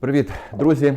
Привіт, друзі!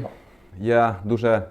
Я дуже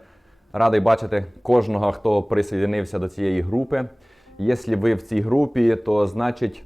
радий бачити кожного, хто присоединився до цієї групи. Якщо ви в цій групі, то значить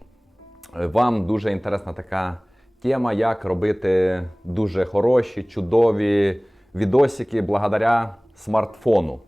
е, вам дуже інтересна така тема, як робити дуже хороші, чудові відосики благодаря смартфону.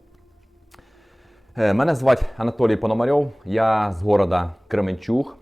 Е, Мене звати Анатолій Пономарьов, я з города Кременчуг.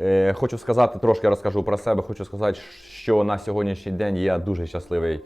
Е, Хочу сказати, трошки розкажу про себе. Хочу сказати, що на сьогоднішній день я дуже щасливий,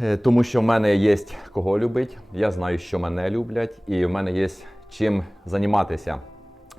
е, тому що в мене є кого любити. Я знаю, що мене люблять, і в мене є чим займатися.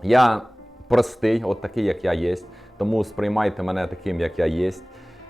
Я простий, от такий, як я є, тому сприймайте мене таким, як я є.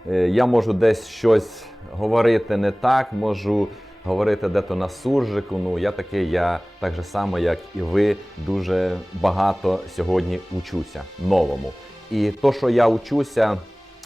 Е, Я можу десь щось говорити не так, можу говорити дето на суржику. Ну я такий, я так же само, як і ви, дуже багато сьогодні учуся новому. І то, що я учуся,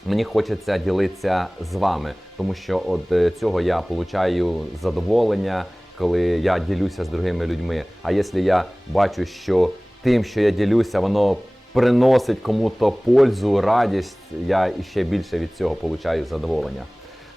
мені хочеться ділитися з вами, тому що от е, цього я получаю задоволення, коли я ділюся з другими людьми. А якщо я бачу, що тим, що я ділюся, воно приносить кому-то пользу, радість, я іще більше від цього получаю задоволення.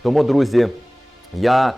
Тому, друзі, я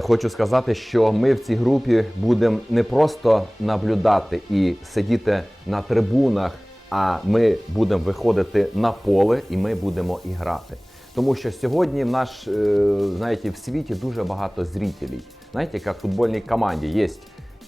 хочу сказати, що ми в цій групі будемо не просто наблюдати і сидіти на трибунах, а ми будемо виходити на поле і ми будемо і грати. Тому що сьогодні в наш, е, знаєте, в світі дуже багато зрителей. Знаєте, як в футбольній команді є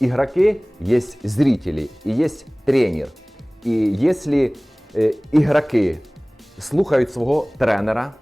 ігроки, є зрителі і є тренер. І якщо е, ігроки слухають свого тренера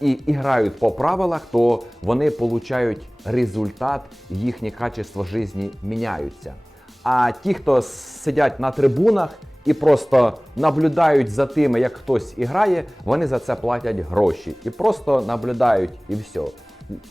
і грають по правилах, то вони получають результат, їхнє качество життя міняються. А ті, хто сидять на трибунах і просто наблюдають за тими, як хтось грає, вони за це платять гроші і просто наблюдають і все.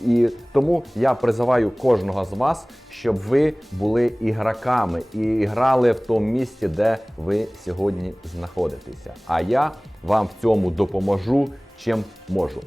І тому я призиваю кожного з вас, щоб ви були ігроками і грали в тому місці, де ви сьогодні знаходитеся. А я вам в цьому допоможу, чим можу.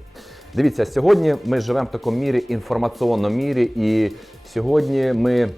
Дивіться, сьогодні ми живемо в такому мірі, інформаційному мірі, і сьогодні ми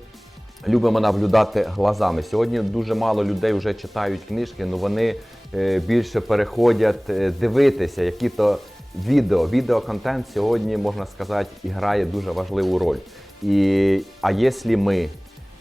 любимо наблюдати глазами. Сьогодні дуже мало людей вже читають книжки, але вони е, більше переходять е, дивитися, які то відео. Відеоконтент сьогодні, можна сказати, грає дуже важливу роль. І, а якщо ми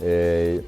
е,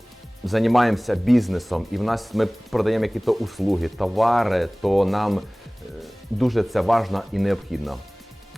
займаємося бізнесом і в нас ми продаємо якісь услуги, товари, то нам е, дуже це важливо і необхідно.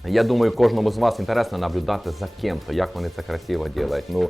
Я думаю, кожному з вас інтересно наблюдати за кем-то, як вони це красиво роблять. Ну,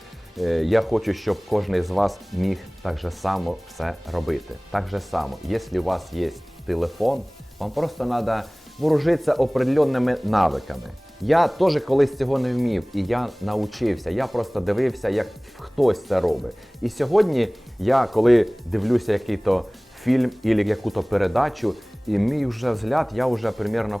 е, я хочу, щоб кожен з вас міг так же само все робити. Так же само, якщо у вас є телефон, вам просто треба вооружитися определенними навиками. Я теж колись цього не вмів, і я навчився. Я просто дивився, як хтось це робить. І сьогодні я, коли дивлюся який-то фільм або яку-то передачу, і мій вже взгляд, я вже примерно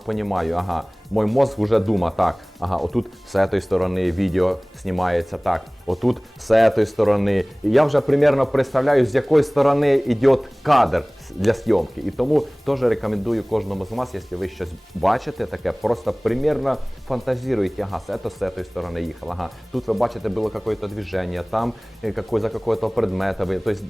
розумію, ага, мой мозг вже думає, так, ага, отут з этой сторони відео знімається так, отут з этой сторони. І я вже примерно представляю, з якої сторони йде кадр для зйомки. І тому теж рекомендую кожному з вас, якщо ви щось бачите таке, просто примерно фантазируйте, ага, з цієї, з цієї сторони їхала, ага, тут ви бачите, було якесь движення, там е, какой, за какого-то предмета. ви- Тобто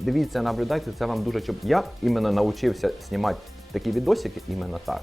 дивіться, наблюдайте, це вам дуже чоб. Я іменно навчився знімати такі відосики іменно так.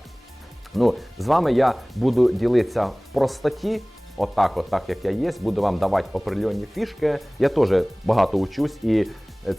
Ну, з вами я буду ділитися в простоті, отак, отак, як я є, буду вам давати определенні фішки. Я теж багато учусь, і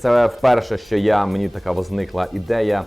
це вперше, що я, мені така возникла ідея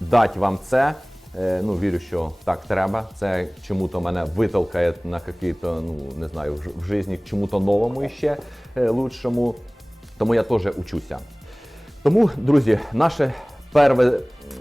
дати вам це. Е, Ну, вірю, що так треба. Це чому-то мене витолкає на який-то, ну не знаю, в, житті чому-то новому іще е, лучшому. Тому я теж учуся. Тому, друзі, наше перше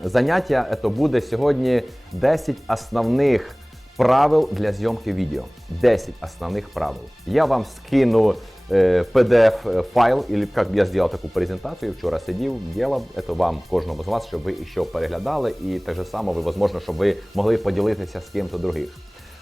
заняття це буде сьогодні 10 основних правил для зйомки відео. 10 основних правил. Я вам скину е, PDF файл, или як я зробив таку презентацію, вчора сидів, делав, це вам кожному з вас, щоб ви ще переглядали, і так же само ви, можливо, щоб ви могли поділитися з ким-то других.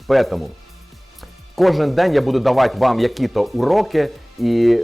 Поэтому Кожен день я буду давати вам які-то уроки, і, е,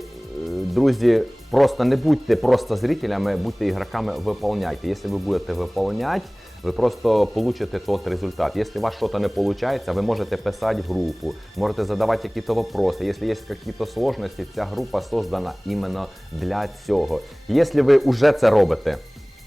друзі, просто не будьте просто зрителями, будьте ігроками, виповняйте. Якщо ви будете виповняти, ви просто получите тот результат. Якщо у вас щось не виходить, ви можете писати групу, можете задавати якісь вопроси. Якщо є якісь сложності, ця група создана іменно для цього. Якщо ви вже це робите,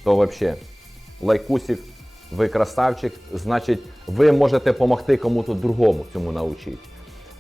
то взагалі лайкусик, ви красавчик, значить, ви можете допомогти кому-то другому цьому навчити.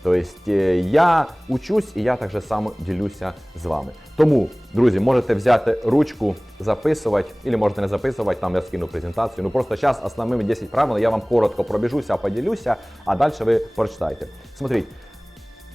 Тобто е, я учусь і я так же само ділюся з вами. Тому, друзі, можете взяти ручку, записувати, або можете не записувати, там я скину презентацію. Ну просто зараз основними 10 правил я вам коротко пробіжуся, поділюся, а далі ви прочитайте. Смотрите,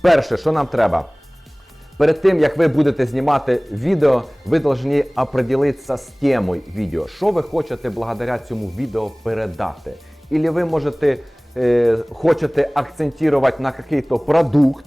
перше, що нам треба. Перед тим, як ви будете знімати відео, ви повинні определитися з темою відео. Що ви хочете благодаря цьому відео передати? Ілі ви можете е, хочете акцентувати на якийсь продукт,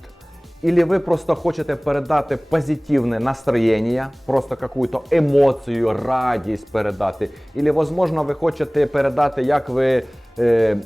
Или ви просто хочете передати позитивне настроєння, просто какую-то емоцію, радість передати. Или, возможно, ви хочете передати, як ви е,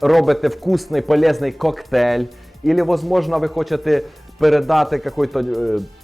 робите вкусний, полезний коктейль. Или, возможно, ви хочете передати е,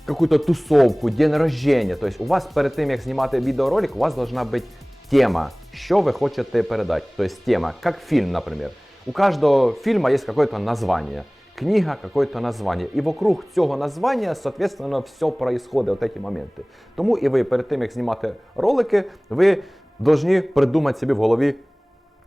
какую-то тусовку, день рождения. Тобто у вас перед тим, як знімати відеоролик, у вас должна бути тема, що ви хочете передати. Тобто тема, як фільм, наприклад. У каждого фильма есть какое-то название. Книга, какое-то название. І вокруг цього названня, соответственно, все происходит, вот эти моменти. Тому і ви перед тим, як знімати ролики, ви повинні придумати собі в голові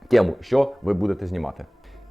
тему, що ви будете знімати.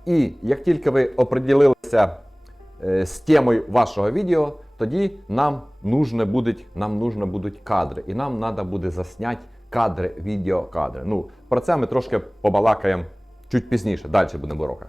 І як тільки ви оприділилися е, з темою вашого відео, тоді нам нужно будуть, нам нужно будуть кадри. І нам треба буде засняти кадри, відеокадри. Ну, про це ми трошки побалакаємо чуть пізніше, далі будемо в уроках.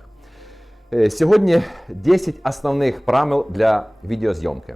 Е, Сьогодні 10 основних правил для відеозйомки.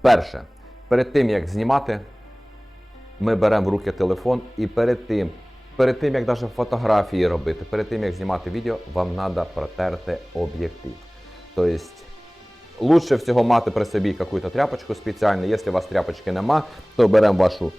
Перше, перед тим як знімати, ми беремо в руки телефон і перед тим, перед тим як навіть фотографії робити, перед тим як знімати відео, вам треба протерти об'єктив. Тобто, лучше всього мати при собі якусь тряпочку спеціальну. Якщо у вас тряпочки нема, то беремо вашу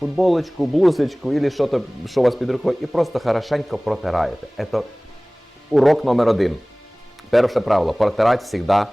футболочку, блузочку или що-то, що у вас під рукою, і просто хорошенько протираєте. Це урок номер один. Перше правило протирати завжди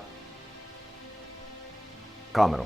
камеру.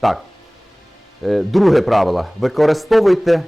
Так. Е, Друге правило. Використовуйте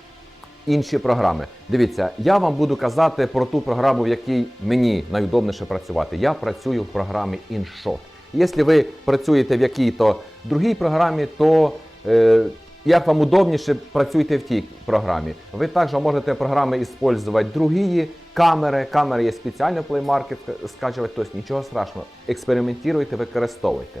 інші програми. Дивіться, я вам буду казати про ту програму, в якій мені найудобніше працювати. Я працюю в програмі InShot. Якщо ви працюєте в якій-то другій програмі, то е, як вам удобніше, працюйте в тій програмі. Ви також можете програми використовувати другі камери. Камери є спеціально в Play Market скачувати, тобто нічого страшного. Експериментуйте, використовуйте.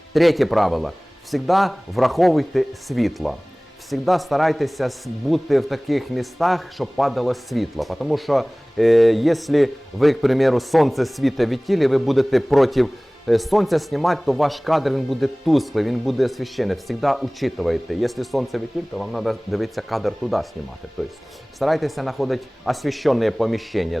Третє правило. Всегда враховуйте світло. Всегда старайтеся бути в таких містах, щоб падало світло. Тому що е, якщо ви, к примеру, сонце світе в тілі, ви будете проти е, сонця знімати, то ваш кадр він буде тусклий, він буде освіщений. Всегда учитывайте. Якщо сонце в то вам треба дивитися кадр туди знімати. Тобто старайтеся знаходити освіщені поміщення,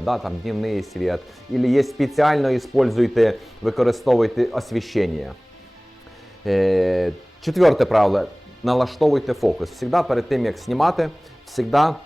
да, там дневний світ, або є спеціально используйте, використовуйте освіщення. Е, Четверте правило. Налаштовуйте фокус. Всегда перед тим, як знімати, всегда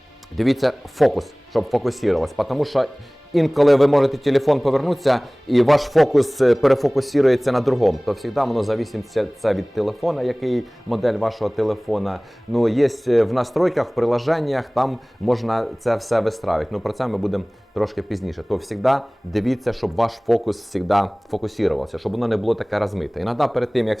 дивіться фокус, щоб фокусувалось. Тому що інколи ви можете телефон повернутися і ваш фокус е, перефокусується на другому. То завжди воно залежить це- від телефона, який модель вашого телефона. Ну, є е, в настройках, в приложеннях, там можна це все вистраювати. Ну, про це ми будемо трошки пізніше. То завжди дивіться, щоб ваш фокус завжди фокусувався, щоб воно не було таке розмите. Іноді перед тим, як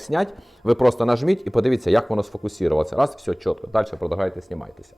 зняти, ви просто нажміть і подивіться, як воно сфокусувалося. Раз, все чітко. Далі продовжайте, знімайтеся.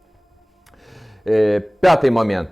Е, П'ятий момент.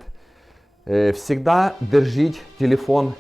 Е, Всегда держіть телефон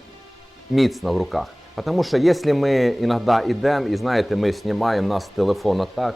міцно в руках. Потому що якщо ми іноді йдемо і знаєте, ми знімаємо нас телефон отак,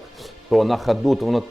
то на ходу то воно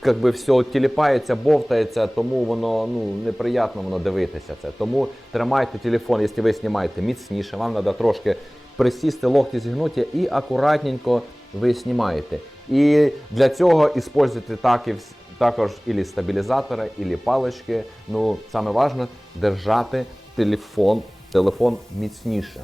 как би все тіліпається, бовтається, тому воно ну, неприємно воно дивитися це. Тому тримайте телефон, якщо ви знімаєте міцніше, вам треба трошки присісти, локті зігнуті і акуратненько ви знімаєте. І для цього використовуйте так і також ілі стабілізатори, ілі палички. Ну, саме важливе держати телефон, телефон міцніше.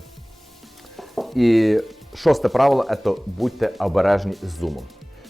І шосте правило це будьте обережні з зумом.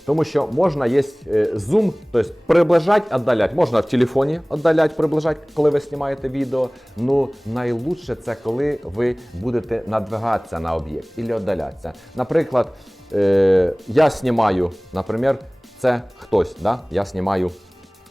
Тому що можна є е, зум, тобто приближати, віддаляти. Можна в телефоні віддаляти, приближати, коли ви знімаєте відео. Ну найлучше це коли ви будете надвигатися на об'єкт і віддалятися. Наприклад, е, я знімаю, наприклад, це хтось, да? я знімаю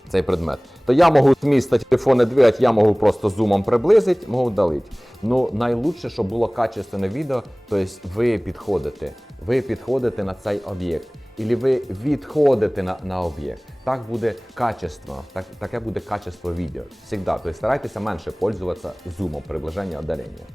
цей предмет. То я можу з міста телефони двигати, я можу просто зумом приблизити, можу вдалити. Ну, найлучше, щоб було качественне відео, тобто ви підходите. Ви підходите на цей об'єкт. Ілі ви відходите на, на об'єкт. Так буде качество, так, таке буде качество відео. Всегда. Тобто старайтеся менше пользуватися зумом, приближення, віддалення.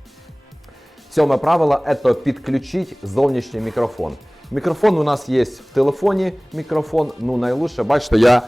Сьоме правило це підключити зовнішній мікрофон. Мікрофон у нас є в телефоні. Мікрофон, ну найлучше, бачите, я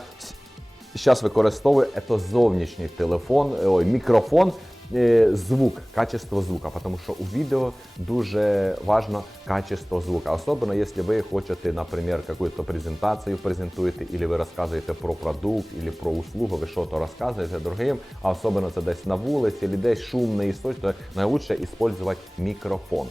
зараз використовую це зовнішній телефон, ой, мікрофон, е, звук, качество звука, тому що у відео дуже важно качество звука, особливо якщо ви хочете, наприклад, якусь презентацію презентуєте, або ви розказуєте про продукт, або про услугу, ви щось розказуєте другим, а особливо це десь на вулиці, або десь шумний історія, то найкраще використовувати мікрофон.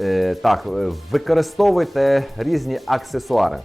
Е, так, е, використовуйте різні аксесуари.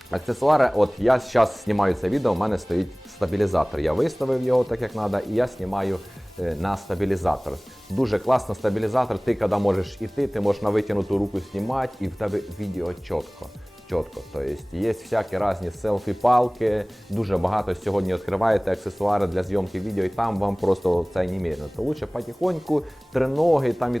Аксесуари, от я зараз знімаю це відео, у мене стоїть стабілізатор. Я виставив його так, як треба, і я знімаю е, на стабілізатор. Дуже класно стабілізатор. Ти коли можеш іти, ти можеш на витягнуту руку знімати, і в тебе відео чітко. Чітко. Тобто є всякі різні селфі-палки, дуже багато сьогодні відкриваєте аксесуари для зйомки відео, і там вам просто це немірно. То лучше потихоньку, триноги там і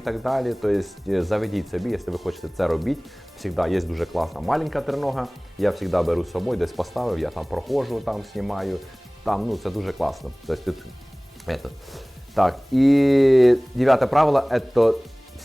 так далі. Тобто е, заведіть собі, якщо ви хочете це робити. Всегда є дуже класна маленька тринога. Я завжди беру з собою, десь поставив, я там проходжу, там знімаю. Там ну це дуже класно. Тобто, это. Так, і дев'яте правило це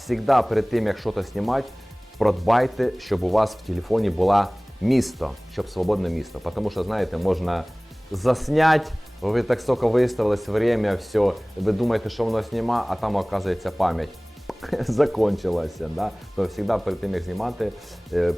завжди перед тим, як щось знімати, продбайте, щоб у вас в телефоні була місто, щоб свободне місто. Тому що, знаєте, можна заснять, ви так соко виставились, время, все, ви думаєте, що воно зніма, а там оказується пам'ять. Закончилася. Да? То завжди перед тим, як знімати, е,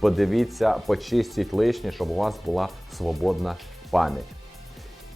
подивіться, почистіть лишнє, щоб у вас була свободна пам'ять.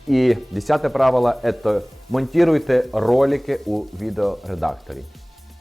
І десяте правило це монтуйте ролики у відеоредакторі.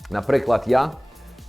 Наприклад, я,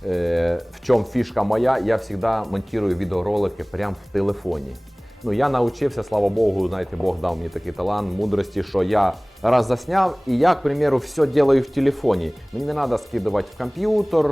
в чому фішка моя, я завжди монтую відеоролики прямо в телефоні. Ну, я навчився, слава Богу, знаєте, Бог дав мені такий талант, мудрості, що я раз засняв, і я, к примеру, все делаю в телефоні. Мені не треба скидувати в комп'ютер,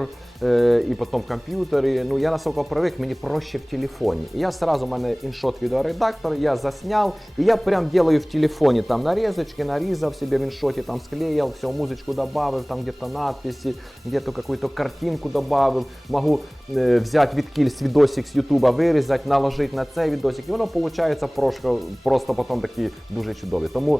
е, і потім в комп'ютері. Ну, я настільки привик, мені проще в телефоні. І я сразу, у мене іншот відеоредактор, я засняв, і я прям делаю в телефоні, там нарезочки, нарізав себе в іншоті, там склеїв, все, музичку добавив, там где-то надписи, где-то какую-то картинку добавив, могу е, взяти відкіль відосик з Ютуба, вирізати, наложити на цей відосик, і воно виходить просто, просто потім такі дуже чудові. Тому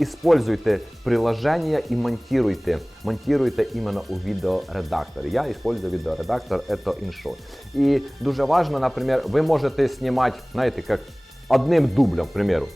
используйте приложення і монтируйте. Монтируйте іменно у відеоредакторі. Я использую відеоредактор, это InShot. І дуже важливо, наприклад, ви можете знімати, знаєте, як одним дублем, к примеру.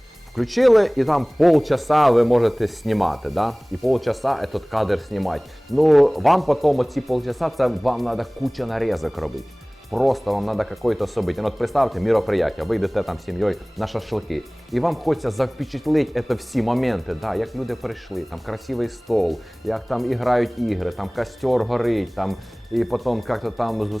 Включили, і там полчаса ви можете знімати, да? і полчаса этот кадр знімати. Ну, вам потім ці полчаса, це вам треба куча нарізок робити Просто вам треба какое-то событие. Ну, от представте, мероприятие, ви йдете там з сім'єю на шашлики. І вам хочеться запечатлити це всі моменти, да, як люди прийшли, там красивий стол, як там грають ігри, там костер горить, там, і потім як-то там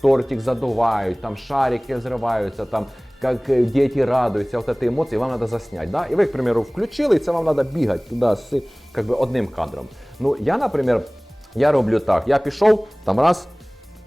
тортик задувають, там шарики взриваються, там как э, дети радуются, вот эти эмоции вам надо заснять, да? И вы, к примеру, включили, и це вам надо бігати туди з как би, одним кадром. Ну, я, наприклад, я роблю так, я пішов, там раз,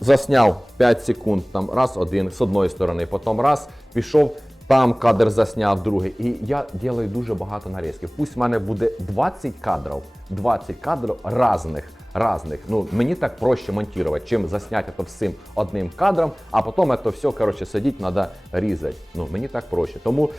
засняв 5 секунд, там раз один з одної сторони, потім раз, пішов, там кадр засняв другий. І я роблю дуже багато нарізків. Пусть в мене буде 20 кадрів, 20 кадрів різних. Разных. Ну, мені так проще монтувати, чим засняти це всім одним кадром, а потім це все, коротше, сидіть, треба різати. Ну, мені так проще. Тому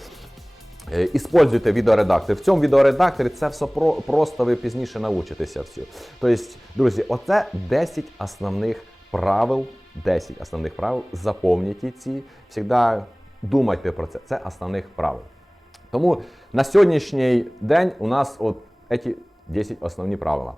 е, Іспользуйте відеоредактор. В цьому відеоредакторі це все про, просто ви пізніше научитеся все. Тобто, друзі, оце 10 основних правил. 10 основних правил. Запомніть ці. завжди думайте про це. Це основних правил. Тому на сьогоднішній день у нас от ці 10 основні правила.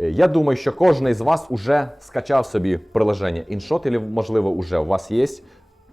Е, Я думаю, що кожен з вас вже скачав собі приложення InShot, або, можливо, вже у вас є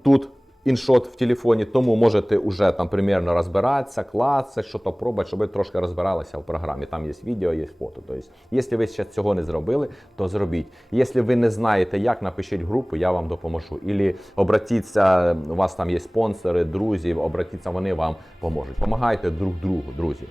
тут InShot в телефоні, тому можете вже там примірно розбиратися, клацати, що то пробувати, щоб ви трошки розбиралися в програмі. Там є відео, є фото. Тобто, якщо ви ще цього не зробили, то зробіть. Якщо ви не знаєте, як напишіть групу, я вам допоможу. Ілі обратіться, у вас там є спонсори, друзі, обратіться, вони вам поможуть. Помагайте друг другу, друзі.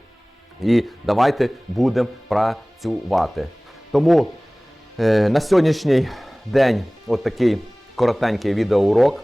І давайте будемо працювати. Тому е, на сьогоднішній день от такий коротенький відеоурок.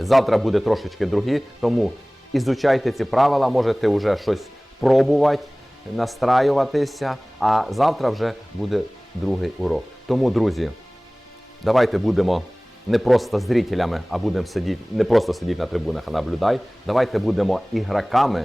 Завтра буде трошечки другий, тому ізучайте ці правила, можете вже щось пробувати, настраюватися, а завтра вже буде другий урок. Тому, друзі, давайте будемо не просто зрителями, а будемо сидіти, не просто сидіти на трибунах, а наблюдай. Давайте будемо ігроками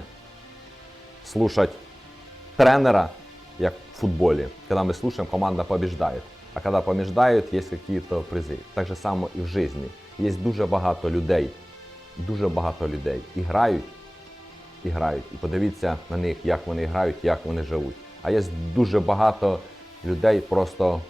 слушать тренера, як в футболі, коли ми слушаємо, команда побіждає. а коли побіждають, є якісь призи. Так же само і в житті. Є дуже багато людей, дуже багато людей і грають, і грають. І подивіться на них, як вони грають, як вони живуть. А є дуже багато людей, просто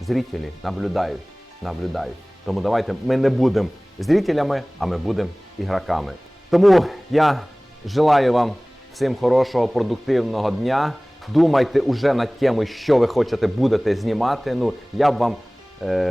зрителі наблюдають, наблюдають. Тому давайте ми не будемо зрителями, а ми будемо ігроками. Тому я желаю вам всім хорошого, продуктивного дня. Думайте уже над тему, що ви хочете будете знімати. Ну, я б вам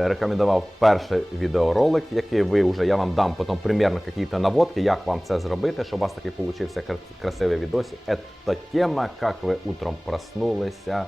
рекомендував перший відеоролик, який ви вже я вам дам потім примірно якісь наводки, як вам це зробити, щоб у вас такий получився кра- красивий відосик. Це тема, як ви утром проснулися,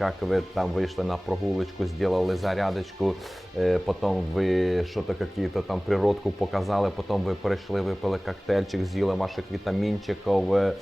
как вы там вышли на прогулочку, сделали зарядочку, э, потом вы что-то какие-то там природку показали, потом ви прийшли, випили коктейльчик, з'їли ваших вітамінчиків, е,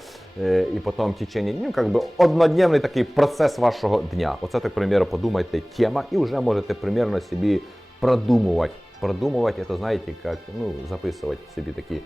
е, і потім в течение, ну, как бы однодневний такий процес вашого дня. Оце так, к примеру, подумайте, тема, і вже можете примерно собі продумувати. Продумувати, це знаєте, як ну, записувати собі такі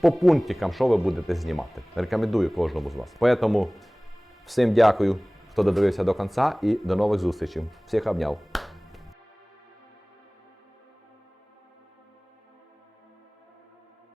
по пунктикам, що ви будете знімати. Рекомендую кожному з вас. Поэтому Всім дякую, хто додивився до кінця, і до нових зустрічей. Всіх обняв.